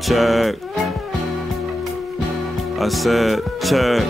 check. I said, check.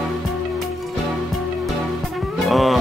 Uh.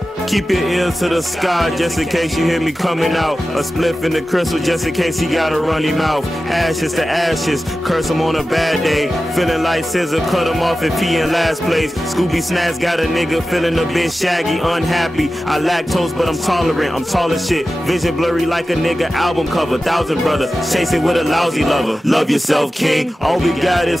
Keep your ears to the sky just in case you hear me coming out. A spliff in the crystal just in case he got a runny mouth. Ashes to ashes, curse him on a bad day. Feeling like scissor, cut him off if he in last place. Scooby Snacks got a nigga feeling a bit shaggy, unhappy. I lactose, but I'm tolerant. I'm tall as shit. Vision blurry like a nigga album cover. Thousand brothers chasing with a lousy lover. Love yourself, king. All we got is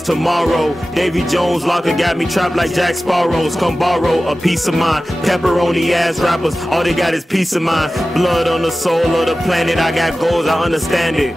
tomorrow. Davy Jones locker got me trapped like Jack Sparrows. Come borrow a piece of mine. Pepperoni ass rappers, all they got is peace of mind. Blood on the soul of the planet. I got goals, I understand it.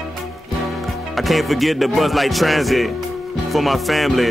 I can't forget the bus like transit for my family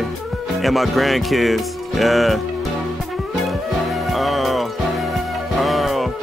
and my grandkids. Yeah. Earl, Earl.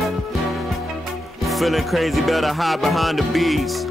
Feeling crazy, better hide behind the beats.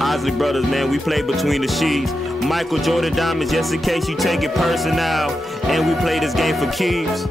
Isley Brothers, man, we play between the sheets. Michael Jordan Diamonds, just in case you take it personal. And we play this game for keeps.